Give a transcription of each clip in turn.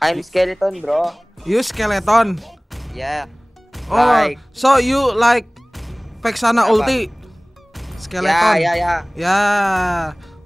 I'm skeleton, bro. You skeleton. Yeah. Oh, Like. so you like Vexana Apa? ulti? Ya, Skeleton. ya, ya. Ya.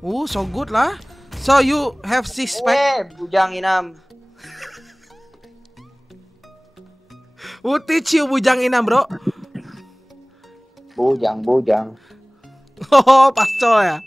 Uh, so good lah. So you have six pack. Eh, bujang inam. Teach you bujang inam, bro. Bujang, bujang. Oh, pasco ya.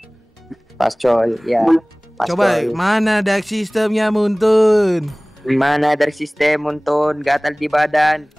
Pascol, ya. Pascol. Coba mana dark sistemnya Muntun? Mana dari sistem Muntun, gatal di badan.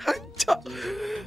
Hancur.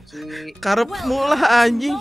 Cici, Karepmu lah anjing.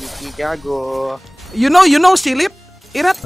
Cici jago. You know, you know silip? Irat,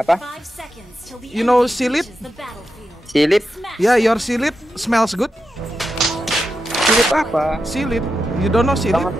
Apa? You know silip? Silip? ya your silip smells good. Silip apa? Silip. You don't know silip?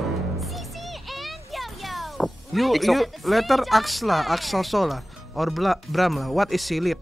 You you letter X lah, X Soso lah, or Bla, Bram lah. What is silip?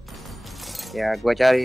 Ya, gua cari.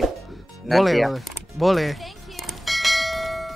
Nanti boleh, ya. boleh, boleh.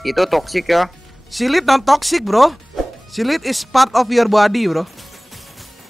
Itu toxic ya. Silip non toxic bro. Silip is part of your body bro.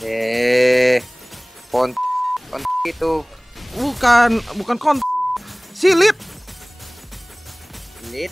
Eh, pon pon itu Bukan, bukan kon. Silip. lit.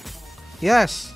Yes.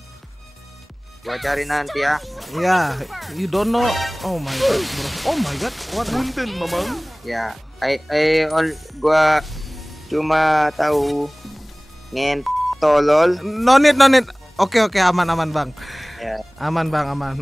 Gua cari nanti ya. Ya, you don't know. Oh my god, bro. Oh my god, what? Munten, mamang. Ya, I, I all gua cuma tahu ngen tolol. No need, no need. Oke, oke, aman, aman bang. Ya. Aman bang, aman.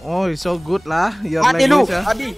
Oh, so good lah. Your Mati lu, language ya. Abi.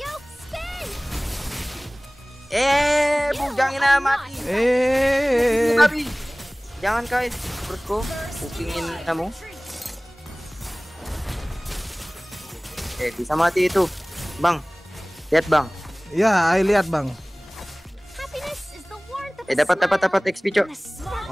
Eh, bujangin mati. Eh, Abi. Jangan guys, bosku. Kupingin kamu. Eh, bisa mati itu. Bang. Lihat, Bang. ya, I lihat bang. Eh, dapat dapat dapat XP, Cok.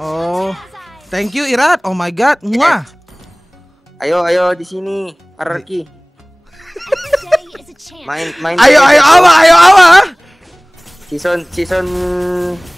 Oh, thank you Irat. Oh my god, muah. Ayo, ayo di sini. Hierarki. Main main Ayo, ayo, awa, ayo, awa. Season season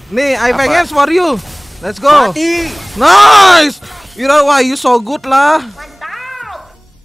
Nih, I Apa? pengen for you. Let's go. mati. Nice. Ira, wah, you so good lah.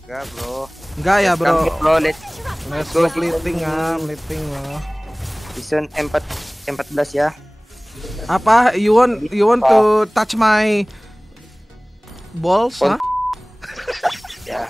Enggak, Bro. Enggak ya, bro. Come, bro. Let's Let's go flipping ah, flipping ah. season 4 14 ya. Apa? You want you want to touch my balls? Pon- Huh? Ya.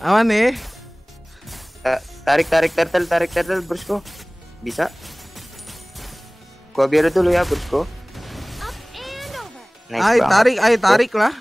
Apa nih? Ta- tarik tarik turtle tarik turtle bosku. Bisa? Gua biar dulu ya, bosku. Nice banget. tarik, I tarik lah.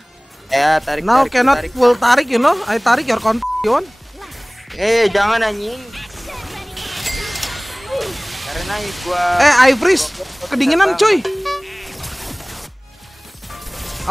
Ya, tarik Now tarik, cannot tarik. full tarik, you know? I tarik your con? Eh, jangan anjing. Karena gua Eh, I freeze. Kedinginan, cuy.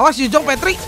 Awas Yujong Petri.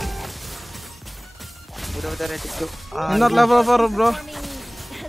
udah udah ready tuh. Not level 4, bro.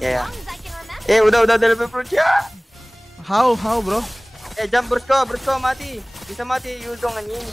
Ya, ya. Eh, udah udah udah level pro ya. How, how, bro? Eh, jam bosku, bosku mati. Bisa mati Yuzong anjing.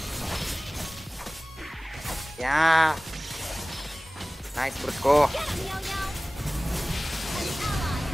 Ya. Nice bosku.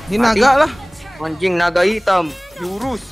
Ini Mati. naga lah. Anjing naga hitam, jurus.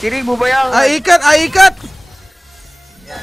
Seribu bayang. I ikat, I ikat. Ya.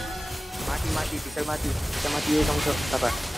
Mati mati bisa mati. Bisa mati Yuzong. Apa?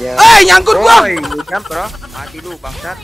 Ya. Eh, nyangkut gua. Jump, bro. Mati lu bangsat.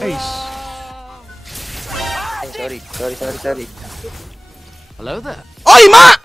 Hey, Eh, sorry, sorry, sorry, sorry. Oi, Mak!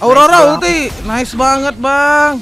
Aurora ulti, nice banget bang.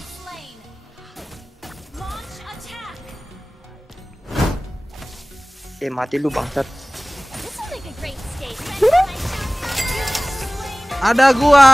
Eh, mati lu bangsat. Ada gua.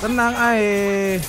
Tenang ae.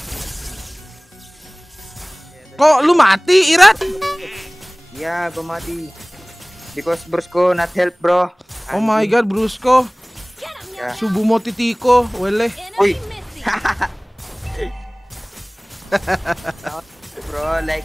Kok lu mati, Irat? Ya, gua mati. Because bosku not help, bro. Oh my god, Brusco. Ya. Subumo Titiko, wele. Uy. bro, like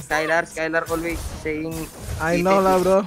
Skylar, Skylar always saying I know lah, bro.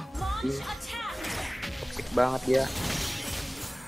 toxic banget dia.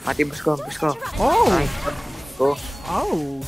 Mati bosku, bosku. Oh. Bro. oh.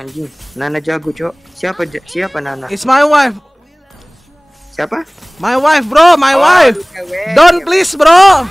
Anjing, Nana jago, Cok. Siapa siapa Nana? It's my wife. Siapa? My wife, bro. My Oh, wife. cewek. Don't please, bro.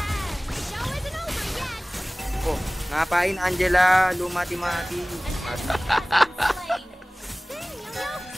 Oh, ngapain Angela? Lu mati-mati. Mati.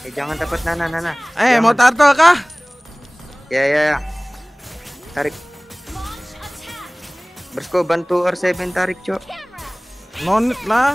eh, jangan dapat Nana, Nana. Eh, Jangan. mau turtle kah? Ya, ya, ya. Tarik. Bersko bantu R7 tarik, Cok. No need lah.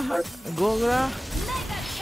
Go lah.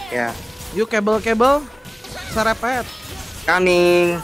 Ya. You kabel-kabel. Serepet. Coming.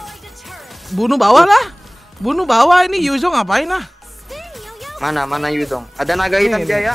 Bunuh bawah lah. Bunuh bawah ini Yuzo ngapain lah? Mana, mana Yudong? Ada naga hitam Ini, dia ya?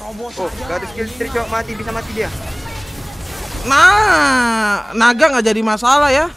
Oh, gak ada skill tree, Cok. Mati, bisa mati dia. Nah, naga nggak jadi masalah ya.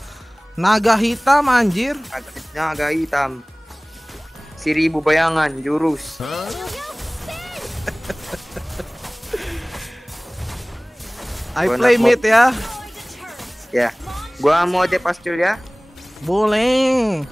Naga hitam anjir. Naga, naga hitam. Seribu bayangan, jurus. I Gua play mid ya. Ya. Gua mau de pastul ya. Boleh.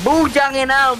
Bujang enam.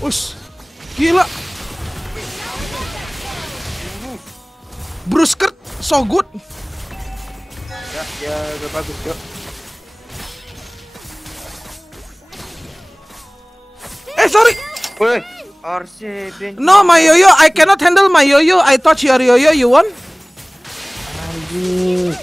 Us. Gila. Bruce Kurt so good. Ya, ya udah bagus, Cok. Sorry. Woi, R7. No my yoyo, I cannot handle my yoyo. I touch your yoyo. You? Anjing.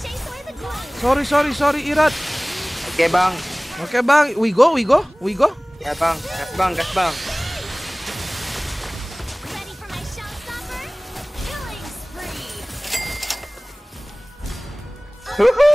Chase away the gloom. Sorry sorry sorry Irat. Oke, Bang. Oke bang, we go we go we go. Ya, Bang. Gas, Bang, gas, Bang. Huhu.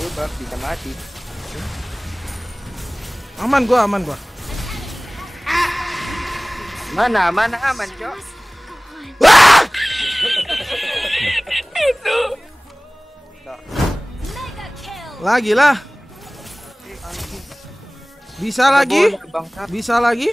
Gubak bisa mati. Aman gua aman gua. Mana, mana aman, Cok? Lagi lah. Bisa lagi? Bisa lagi?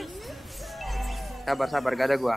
Sabar, sabar, gak ada gua.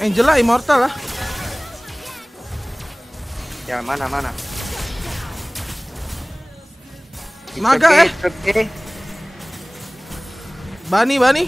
Angela immortal lah. Ya, mana, mana? Okay, eh. okay. Bani Bani.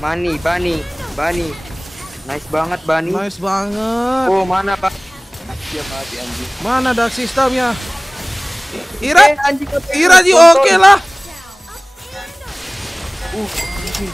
Bani, Bani, Bani. Nice banget, Bani. Nice banget. Oh, mana, Pak? Mati, anjing. Mana dark system ya? Eh, Ira, anjing? Ira di oke lah. Uh, anjing.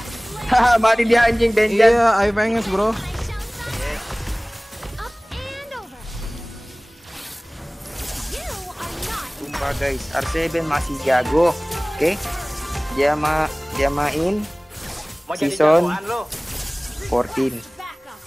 Mati dia anjing, Benjan. Iya, I pengen bro. Guys, R7 masih jago. Oke. Dia ma dia main season 14. back up.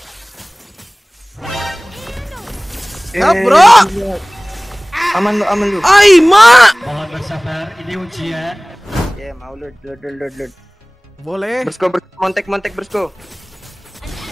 Help, Eh, bro. iya. Aman lu, aman lu. Ai, ma. Mohon bersabar, ini ujian. Ya, mau lord, lord, lord, lord, lord. Boleh. Bersko, bersko, montek, montek, bersko.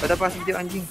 Pada pas video anjing.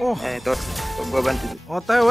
Oh, Eh, Tor, gua bantu. OTW.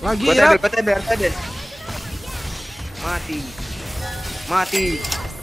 Lagi Gua ya. gua tebel, R7. Mati. Mati.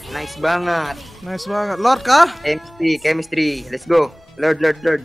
Nice banget. Nice banget. Lord kah? Chemistry, chemistry. Let's go. Lord, lord, lord.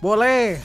Boleh.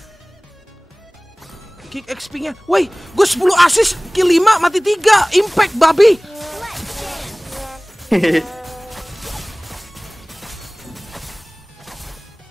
Kick XP-nya. Woi, gue 10 assist, kill 5, mati 3. Impact babi.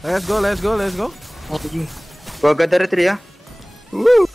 Let's go, let's go, let's go. Anjing. Gua gather retri ya. Woo.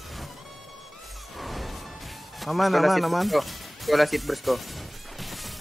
Aman, Gua aman, lasit, aman. Gua lasit bro.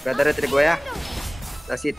Gather retri gua ya. Lasit.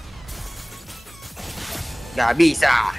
Gak bisa.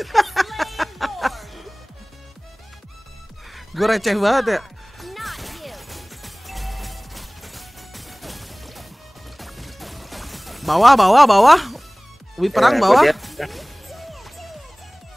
Gue receh banget ya. Bawah, bawah, bawah. Wi perang Eh, gua bawah.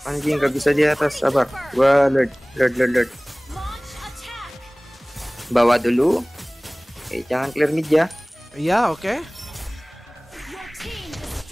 Anjing gak bisa di atas, sabar. Gua lord, lord. Launch attack. Bawa dulu. Eh, jangan clear mid ya. Iya, oke.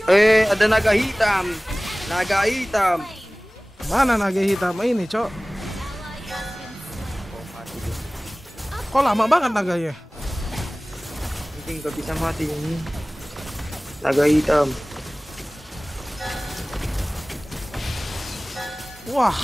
Destroyed. Eh, ada naga hitam. Naga hitam. Mana naga hitam ini, Cok? Kok lama banget naganya? Anjing gak bisa mati ini. Naga hitam. Wah.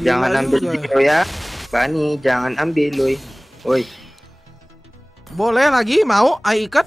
Jangan Gila ambil juga. hero ya. Bani, jangan ambil loy. Woi, Boleh lagi mau ai ikat?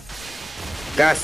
gas.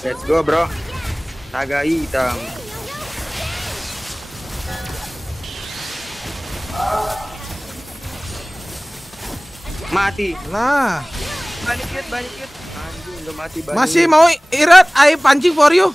Let's go, bro. Naga hitam. Mati. Nah, balik yut. Anjing, mati balik. masih mau irat ai pancing for you.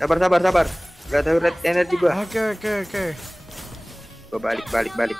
Sabar, sabar, sabar. Gak tahu red energi gua. Oke oke oke. Gua balik, balik, balik.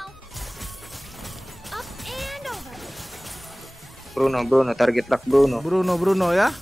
Bruno, Bruno, target lock Bruno. Bruno Bruno ya.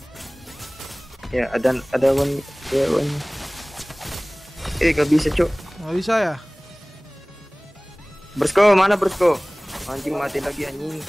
Ya, ada ada one, ya one. Eh, gak bisa, Cuk. Nggak bisa ya. Bersko, mana Bersko? Anjing mati lagi anjing.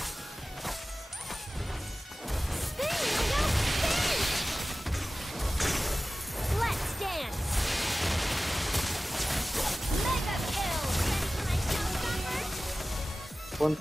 Over.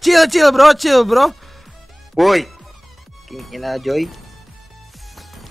Chill chill bro, chill bro. Woi. King Ina Joy.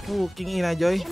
Uh, King Ina Joy.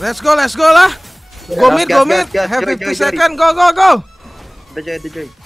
Let's go, let's go lah. Go mid, go gas, mid. gas. Have Joy, 50 Joy, Joy. second. Go, go, go. Ada Joy, ada Joy.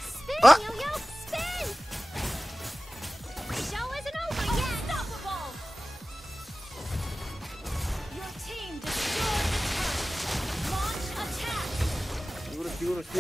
A launch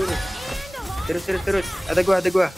Terus, terus, terus. Ada gua, ada gua.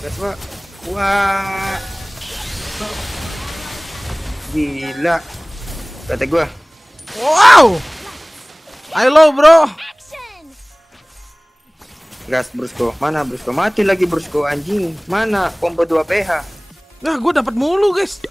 Gas gua. Wah. Gila. Kata gua. Wow. Halo bro. Action! Gas Brusko. Mana Brusko? Mati lagi Brusko anjing. Mana combo 2 PH? Nah, gue dapat mulu guys.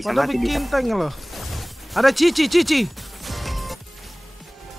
Bisa mati bisa. bikin tank loh. Ada Cici, Cici.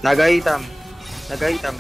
Naga hitam. Naga hitam.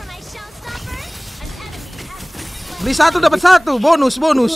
Beli satu dapat satu, bonus, bonus.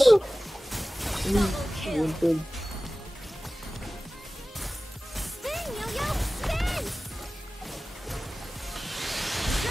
Untung.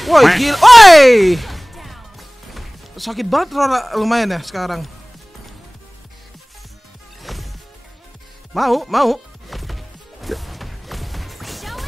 Woi, gil. Woi. Sakit banget Rora lumayan ya sekarang. Mau, mau.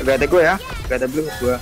Gak ada gua ya. Gak ada belum gua.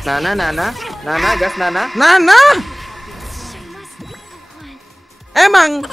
Nana, Nana, Nana, gas Nana. Nana. Emang.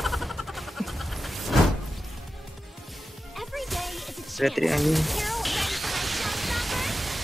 Retri anjing.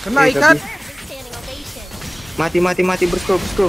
Kena Eh, ikat. ovation. Mati, mati, mati Brusko, Brusko.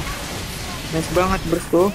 Nice banget Brusko.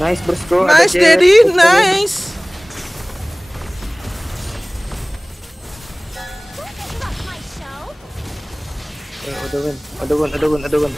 Nice Brusko. Ada Nice, cewek. Daddy. Nice. Eh, Ada win, ada win, ada win, ada win.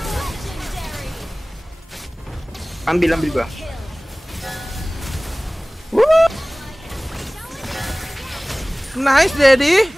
Ambil, ambil gua. Nice, Daddy.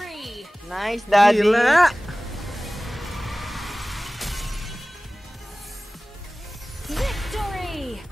Nice, Gila.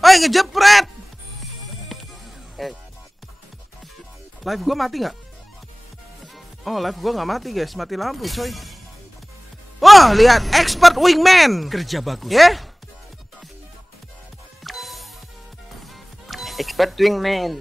Oi, ngejepret. Eh, Live gua mati nggak? Oh, live gua nggak mati, guys. Mati lampu, coy. Wah, lihat expert wingman. Kerja bagus. Ya. expert wingman.